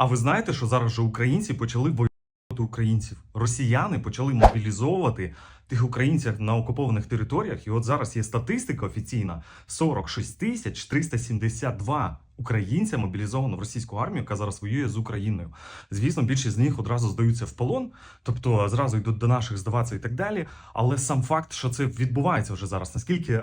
А ви знаєте, що зараз же українці почали воювати українців? Росіяни почали мобілізовувати тих українців на окупованих територіях. І от зараз є статистика офіційна: 46 тисяч 372 українця мобілізовано в російську армію, яка зараз воює з Україною. Звісно, більшість з них одразу здаються в полон, тобто зразу йдуть до наших здаватися і так далі. Але сам факт, що це відбувається вже зараз, наскільки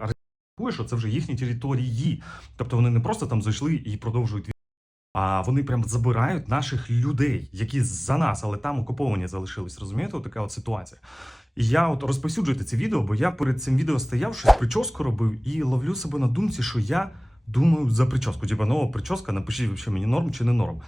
що це вже їхні території, тобто вони не просто там зайшли і продовжують а вони прям забирають наших людей, які за нас, але там окуповані залишились. Розумієте, От така от ситуація. І я от розповсюджуйте це відео, бо я перед цим відео стояв, щось прическу робив і ловлю себе на думці, що я думаю за прическу. Типа нова прическа, напишіть взагалі мені норм чи не норм.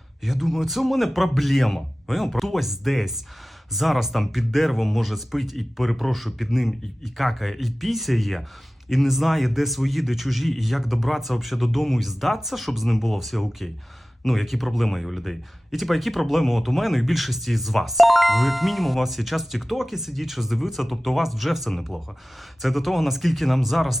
Я думаю, це у мене проблема. Хтось десь зараз там під деревом може спить і перепрошую під ним і, і какає, і пісяє, і не знає, де свої, де чужі, і як добратися взагалі додому і здатися, щоб з ним було все окей. Ну, які проблеми є у людей. І типа, які проблеми от у мене і більшості з вас. Ви як мінімум у вас є час в Тіктокі сидіть, щось дивитися, тобто у вас вже все неплохо. Це до того, наскільки нам зараз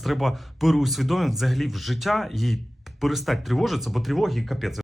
треба переусвідомити взагалі в життя і перестати тривожитися, бо тривоги капець.